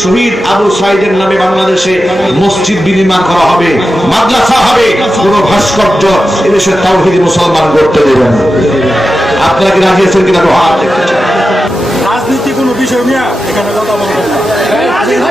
শহীদ আবু সাইদের নামে বাংলাদেশে মসজিদ বিনির্মাণ করা হবে মাদ্রাসা হবে কোন ভাস্কর্য এদেশের তাওহিদ মুসলমান করতে দেবেন আপনারা কি রাজি আছেন কিনা? কোনো বিষয় নিয়ে এখানে কথা বলবেন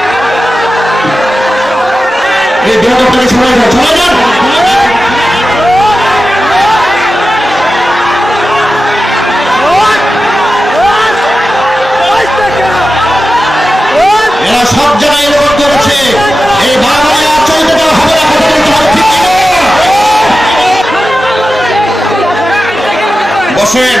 বসেন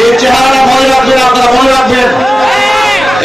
এই চেহারাটা মনে রাখবেন আপনারা মনে রাখবেন।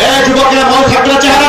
এই যুবকের মনে থাকবে চেহারা